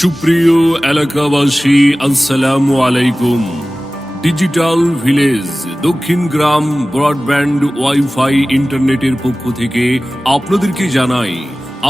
সুপ্রিয় এলাকাবাসী আসসালামু আলাইকুম। ডিজিটাল ভিলেজ দক্ষিণ গ্রাম ব্রডব্যান্ড ওয়াইফাই ইন্টারনেটের পক্ষ থেকে আপনাদেরকে জানাই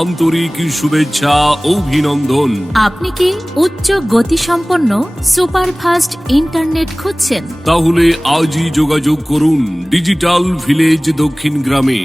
আন্তরিক শুভেচ্ছা ও অভিনন্দন। আপনি কি উচ্চ গতিসম্পন্ন সুপারফাস্ট ইন্টারনেট খুঁজছেন? তাহলে আজই যোগাযোগ করুন ডিজিটাল ভিলেজ দক্ষিণ গ্রামে।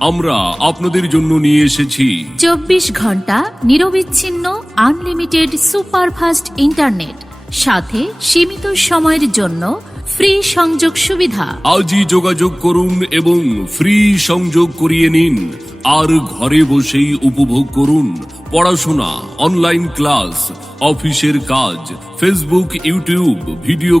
আমরা আপনাদের জন্য নিয়ে এসেছি। চব্বিশ ঘণ্টা নিরবিচ্ছিন্ন আনলিমিটেড সুপারফাস্ট ইন্টারনেট সাথে সীমিত সময়ের জন্য ফ্রি সংযোগ সুবিধা। আজই যোগাযোগ করুন এবং ফ্রি সংযোগ করিয়ে নিন। আর ঘরে বসেই উপভোগ করুন। পড়াশোনা অনলাইন ক্লাস অফিসের কাজ ফেসবুক ইউটিউব ভিডিও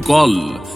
কল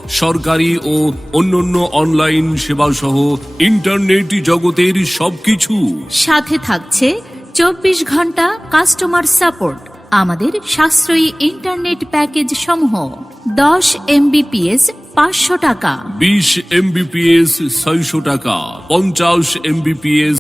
সরকারি ও অন্যান্য অনলাইন সেবা সহ ইন্টারনেট জগতের সবকিছু। সাথে থাকছে চব্বিশ ঘণ্টা কাস্টমার সাপোর্ট আমাদের সাশ্রয়ী ইন্টারনেট প্যাকেজ সমূহ। দশ এমবিপিএস পাঁচশো টাকা। বিশ এমবিপিএস ছয়শো টাকা। পঞ্চাশ এমবিপিএস